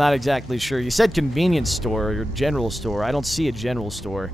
not exactly sure. You said convenience store or general store. I don't see a general store.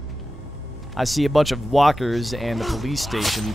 I see a bunch of walkers and the police station.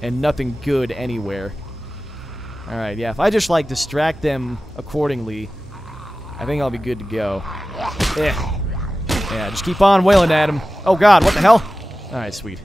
And nothing good anywhere. Alright, yeah. If I just, like, distract them accordingly, I think I'll be good to go. Yeah. Yeah, just keep on wailing at him. Oh, God, what the hell? Alright, sweet.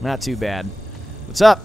Not too bad. What's up?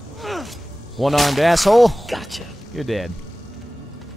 One-armed asshole? Gotcha. You're dead.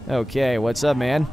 Okay, what's up, man?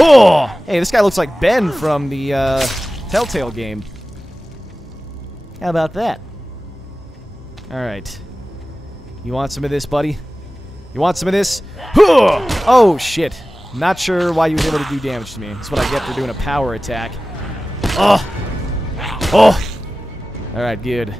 Oh! Hey, this guy looks like Ben from the uh, Telltale game. How about that? Alright. You want some of this, buddy? You want some of this? Oh, shit. Not sure why you were able to do damage to me. That's what I get for doing a power attack. Oh! Oh! Alright, good.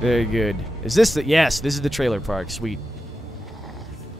Very good. Is this the... Yes, this is the trailer park. Sweet.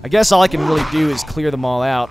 I guess all I can really do is clear them all out.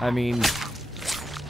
I mean...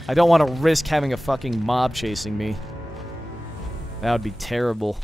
I don't want to risk having a fucking mob chasing me. That would be terrible.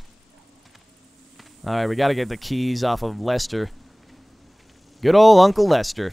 Alright, we gotta get the keys off of Lester. Good old Uncle Lester.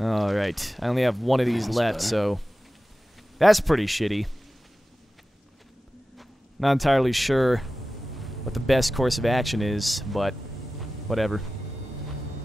Alright, I only have one of these That's left, better. so... That's pretty shitty. Not entirely sure what the best course of action is, but whatever.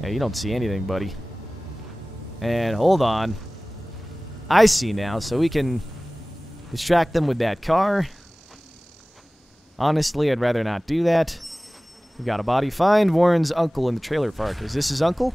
Yeah, you don't see anything, buddy. And hold on. I see now, so we can distract them with that car. Honestly, I'd rather not do that. We've got a body. Find Warren's uncle in the trailer park. Is this his uncle?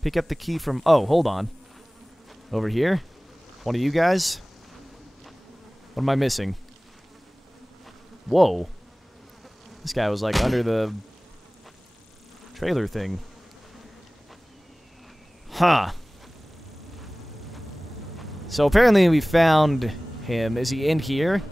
Pick up the key from... Oh, hold on. Over here? One of you guys? What am I missing? Whoa. This guy was like under the trailer thing. Huh. So apparently we found him. Is he in here?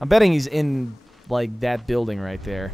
I'm betting he's in, like, that building right there.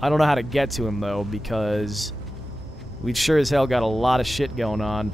I don't know how to get to him, though, because we sure as hell got a lot of shit going on.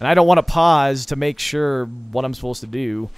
And I don't want to pause to make sure what I'm supposed to do.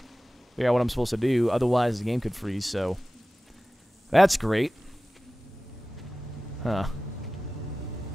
Figure out what I'm supposed to do, otherwise the game could freeze, so... That's great. Huh.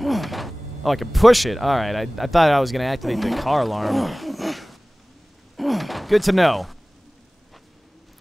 Oh, I can push it. Alright, I, I thought I was going to activate the car alarm. Good to know.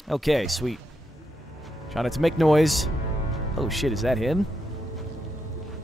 Okay, sweet. Trying not to make noise. Oh shit, is that him?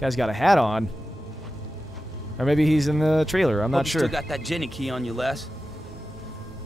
Guy's got a hat on. Or maybe he's in the trailer, I'm Hope not you sure. Still got that genny key on you, Les?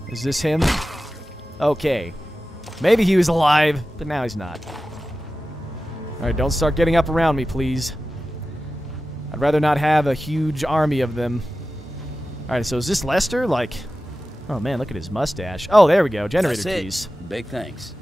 Is this him? Okay. Maybe he was alive, but now he's not. Alright, don't start getting up around me, please. I'd rather not have a huge army of them. Alright, so is this Lester? Like... Oh man, look at his mustache. Oh, there we go. Generator That's it. keys. Big thanks.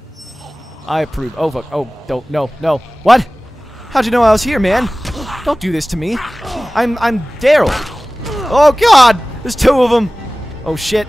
I approve. Oh, fuck. Oh, don't. No, no. What? How'd you know I was here, man? Don't do this to me. I'm I'm Daryl. Oh God! There's two of them. Oh shit.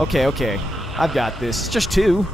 Okay, okay. I've got this. It's just two.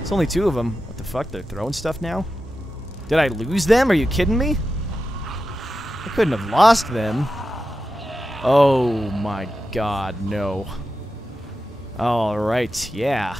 It's only two of them. What the fuck? They're throwing stuff now. Did I lose them? Are you kidding me? I couldn't have lost them. Oh my God, no. All right, yeah.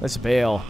Let's bail.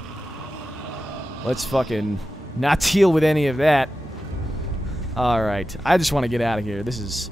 Let's fucking not deal with any of that. Alright. I just want to get out of here. This is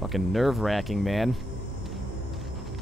fucking nerve-wracking, man.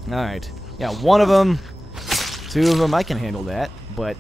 Alright. Yeah, one of them, two of them, I can handle that. But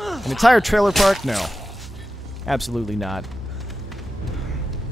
an entire trailer park? No. Absolutely not.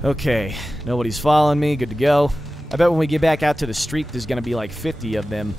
Okay. Nobody's following me. Good to go. I bet when we get back out to the street, there's to be like 50 of them.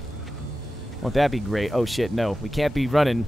Won't that be great? Oh shit, no. We can't be running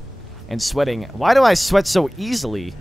and sweating. Why do I sweat so easily? He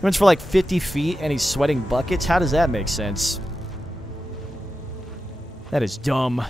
runs for like 50 feet and he's sweating buckets? How does that make sense? That is dumb.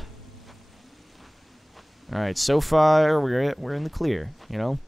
Alright, so far we're, we're in the clear, you know?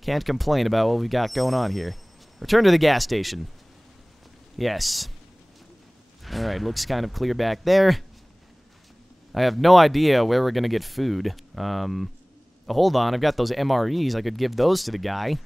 Can't complain about what we got going on here. Return to the gas station. Yes. Alright, looks kind of clear back there. I have no idea where we're to get food. Um, hold on, I've got those MREs. I could give those to the guy.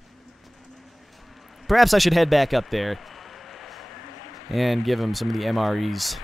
Perhaps I should head back up there and give him some of the MREs.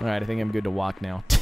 Alright, I think I'm good to walk now.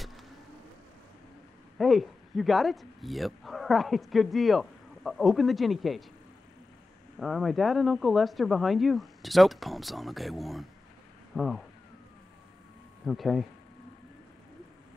Hey, you got it? Yep. Right, good deal. Uh, open the genny cage. Are my dad and Uncle Lester behind you? Just Nope. get the pumps on, okay, Warren? Oh. Okay.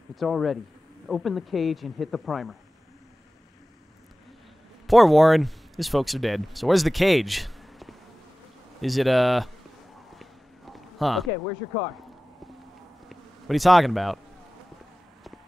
It's all ready. Open the cage and hit the primer. Poor Warren. His folks are dead. So where's the cage? Is it, uh... Huh. Okay, where's your car? What are you talking about?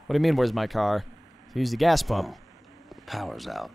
What do you mean, where's my car? Use the gas pump. Power's out.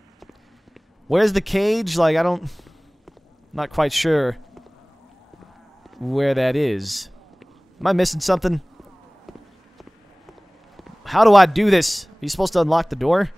Where's the cage? Like, I don't... Not quite sure where that is. Am I missing something? How do I do this? Are you supposed to unlock the door?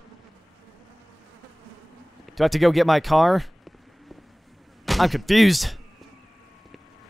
Do I have to go get my car? I'm confused.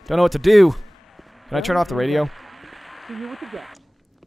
Don't know what to do. Can I turn off the radio? See you with the gas.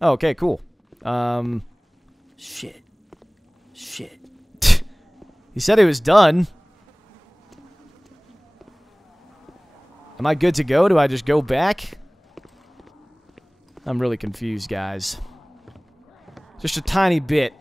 Oh, okay, cool. Um, Shit. Shit. he said it was done. Am I good to go? Do I just go back? I'm really confused, guys. Just a tiny bit.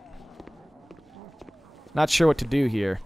Not sure what to do here.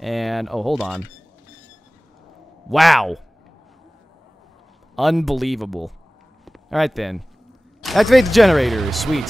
And, oh, hold on. Wow. Unbelievable. Alright then. Activate the generator. Sweet.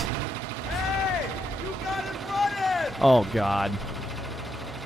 Hey! You got it running! Oh, God.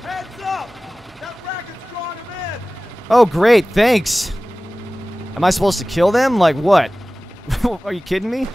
Heads up! That racket's drawing him in! Oh, great, thanks. Am I supposed to kill them? Like what? Are you kidding me?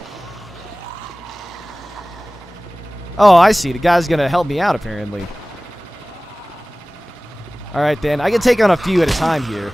Oh, I see. The guy's gonna help me out, apparently. Alright, then. I can take on a few at a time here.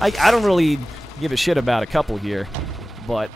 I, I don't really give a shit about a couple here, but...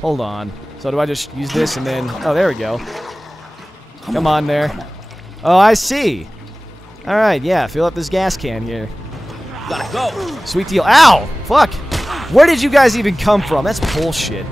Hold on. So do I just use this and then... Oh, there we go. Come on there. Oh, I see. Alright, yeah, fill up this gas can here. Gotta go! Sweet deal. Ow! Fuck! Where did you guys even come from? That's bullshit.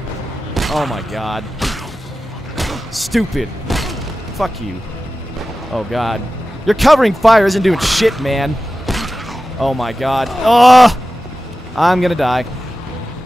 Oh my god. Stupid. Fuck you. Oh god. Your covering fire isn't doing shit, man. Oh my god. Oh! I'm gonna die.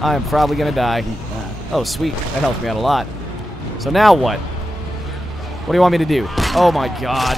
I'm probably gonna die. Oh, sweet. That helped me out a lot. So now what? What do you want me to do? Oh my god.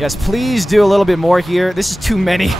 Yes, please do a little bit more here. This is too many.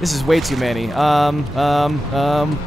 This is way too many. Um, um, um.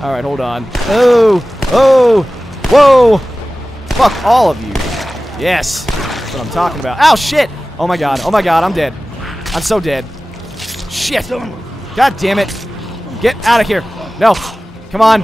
Alright, hold on. Oh! Oh! Whoa! Fuck all of you. Yes. That's what I'm talking about. Ow, shit! Oh my god. Oh my god, I'm dead. I'm so dead. Shit! God damn it. Get out of here. No. Come on.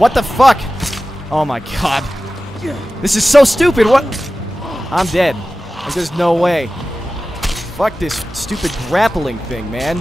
What the fuck? Oh my god. This is so stupid. What? I'm dead. Like, there's no way. Fuck this stupid grappling thing, man.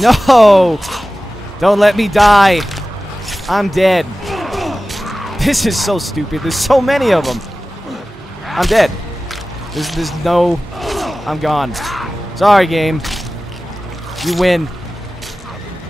No! Don't let me die. I'm dead. This is so stupid. There's so many of them. I'm dead. There's, there's no... I'm gone. Sorry, game. You win.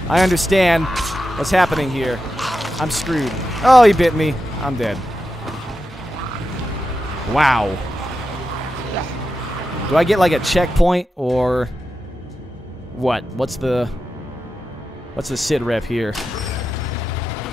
I understand what's happening here. I'm screwed. Oh, he bit me. I'm dead. Wow. Do I get like a checkpoint or what? What's the what's the sit rep here?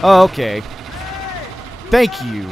Oh, okay. Thank you.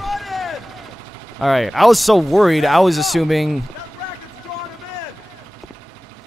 All right. I was so worried. I was assuming!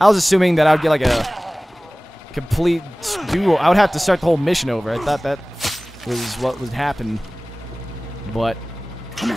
I was assuming that I would get like a complete duo. I would have to start the whole mission over. I thought that was what would happen. But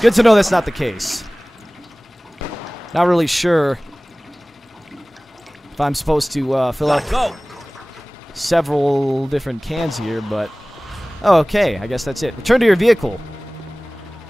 good to know that's not the case. Not really sure if I'm supposed to uh, fill up Gotta go! several different cans here, but oh, okay. I guess that's it. Return to your vehicle.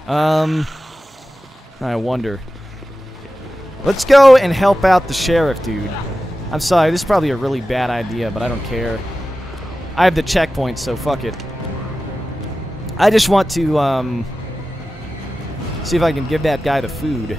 Um, I wonder. Let's go and help out the sheriff, dude. I'm sorry, this is probably a really bad idea, but I don't care. I have the checkpoint, so fuck it. I just want to um, see if I can give that guy the food.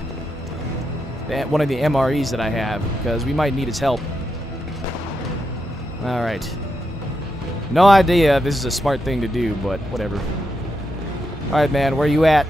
That- One of the MREs that I have, because we might need his help. Alright. No idea if this is a smart thing to do, but whatever. Alright, man, where are you at?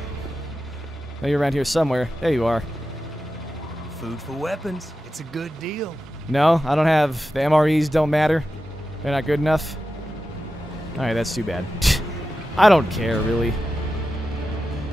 Know you're around here somewhere. There you are. Food for weapons. It's a good deal. No, I don't have... The MREs don't matter? They're not good enough? Alright, that's too bad. I don't care, really.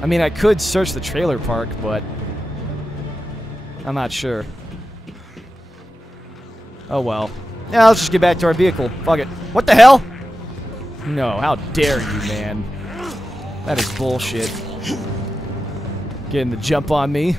I mean, I could search the trailer park, but... I'm not sure. Oh well. Yeah, let's just get back to our vehicle. Fuck it. What the hell? No, how dare you, man. That is bullshit. Getting the jump on me.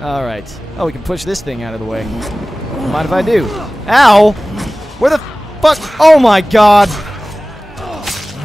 Alright. Oh, we can push this thing out of the way. Mind if I do? Ow! Where the fuck? Oh my god!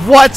What?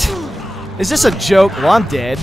Is this a joke? Well, I'm dead.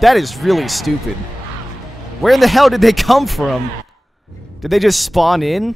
That is really stupid. Where in the hell did they come from? Did they just spawn in?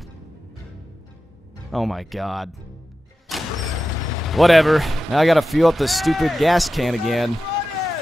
Oh my god. Whatever. Now I gotta fuel up the stupid gas can again.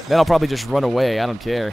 Then I'll probably just run away. I don't care.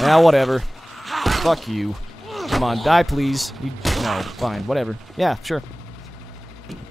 Now whatever. Fuck you. Come on, die please. You, no, fine, whatever. Yeah, sure.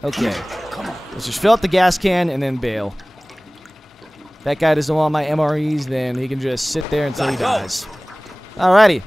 Okay. Let's just fill up the gas can and then bail. That guy doesn't want my MREs, then he can just sit there until he dies. Alrighty.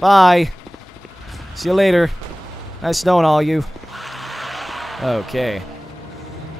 Bye. See you later. Nice knowing all you. Okay.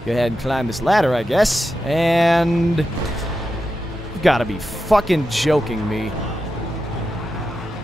Go ahead and climb this ladder, I guess. And... You gotta be fucking joking me.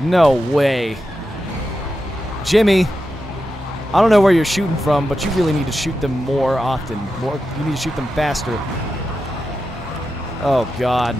No way. Jimmy, I don't know where you're shooting from, but you really need to shoot them more often. More, you need to shoot them faster. Oh, God.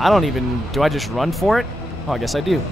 I don't even... Do I just run for it? Oh, I guess I do.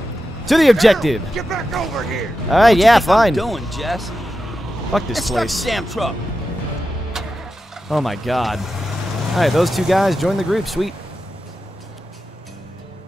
To the objective. Get back over here! All right, yeah, What you think fine. I'm doing, Jess? Fuck this Let's start place. the damn truck. Oh my god. Alright, those two guys join the group. Sweet.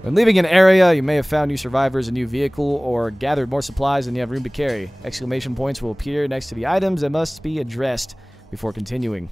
When leaving an area, you may have found new survivors, a new vehicle, or gathered more supplies than you have room to carry. Exclamation points will appear next to the items that must be addressed before continuing.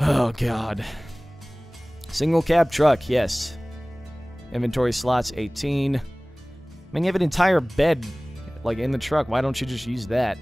Oh god. Single cab truck, yes. Inventory slots 18. I mean, you have an entire bed, like, in the truck. Why don't you just use that?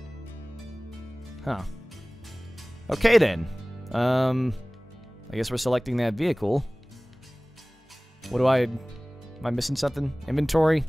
Huh. Okay then. Um, I guess we're selecting that vehicle. What do I? Am I missing something? Inventory.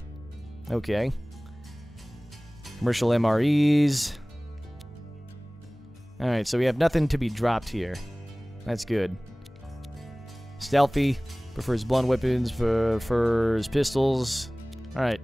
Okay. Commercial MREs. All right, so we have nothing to be dropped here. That's good. Stealthy prefers blunt weapons, prefers pistols. All right.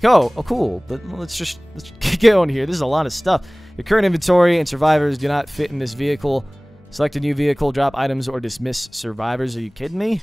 Go. Oh, cool. But let's just let's get going here. This is a lot of stuff. Your current inventory and survivors do not fit in this vehicle. Select a new vehicle, drop items, or dismiss survivors. Are you kidding me?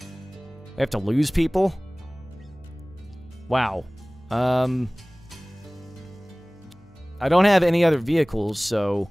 I have to lose people? Wow. Um, I don't have any other vehicles, so...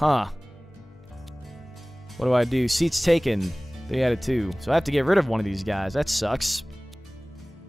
Huh. What do I do? Seats taken. They added two. So I have to get rid of one of these guys. That sucks.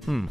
Hmm.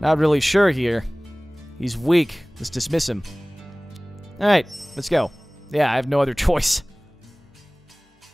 Not really sure here. He's weak. Let's dismiss him. Alright, let's go. Yeah, I have no other choice.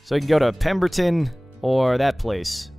So I can go to Pemberton or that place.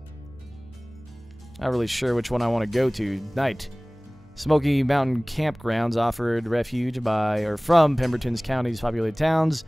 Not really sure which one I want to go to. Night. Smoky Mountain Campgrounds offered refuge by or from Pemberton's county's populated towns.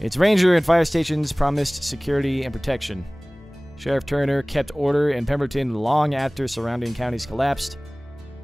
Its ranger and fire stations promised security and protection. Sheriff Turner kept order in Pemberton long after surrounding counties collapsed.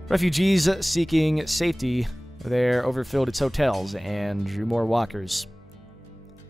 Refugees seeking safety there overfilled its hotels and drew more walkers.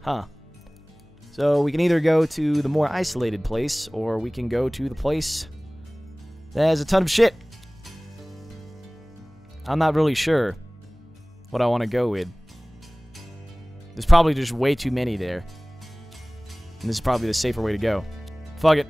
Huh. So we can either go to the more isolated place, or we can go to the place that has a ton of shit. I'm not really sure what I want to go with. There's probably just way too many there. And this is probably the safer way to go. Fuck it.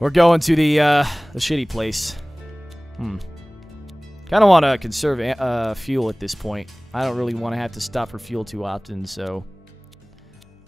We're going to the, uh, the shitty place. Hmm. Kind of want to conserve uh, fuel at this point. I don't really want to have to stop for fuel too often, so...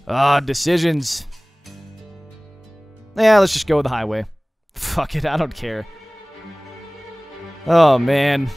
Ah, decisions. Yeah, let's just go with the highway. Fuck it, I don't care. Oh, man.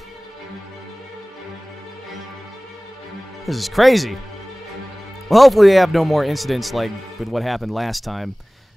This is crazy. Well, hopefully they have no more incidents like with what happened last time.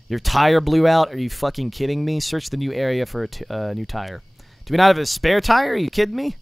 Your tire blew out? Are you fucking kidding me? Search the new area for a uh, new tire. Do we not have a spare tire? Are you kidding me?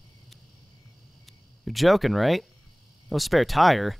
You're joking, right? No spare tire.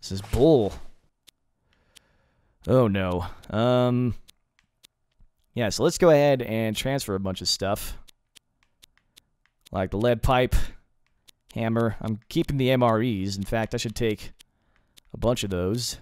This is bull. Oh no. Um. Yeah, so let's go ahead and transfer a bunch of stuff. Like the lead pipe, hammer. I'm keeping the MREs. In fact, I should take a bunch of those.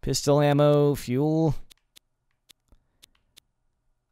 Pistol ammo, fuel.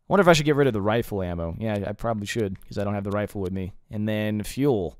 I wonder if I should get rid of the rifle ammo. Yeah, I probably should, because I don't have the rifle with me. And then fuel.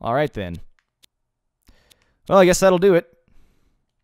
Alright then. Well, I guess that'll do it.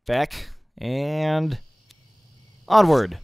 Back. And... Onward.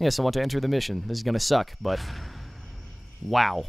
Yes, I want to enter the mission. This is going to suck, but... Wow.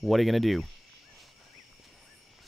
What are you going to do?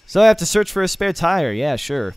So I have to search for a spare tire. Yeah, sure.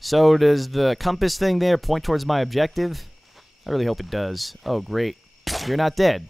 So does the compass thing there point towards my objective? I really hope it does. Oh, great. You're not dead.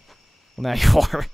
Well, now you are.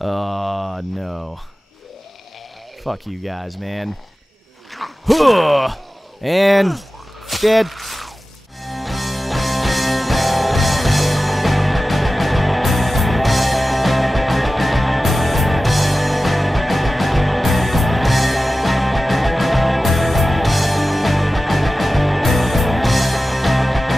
Oh, no. Fuck you guys, man. And dead.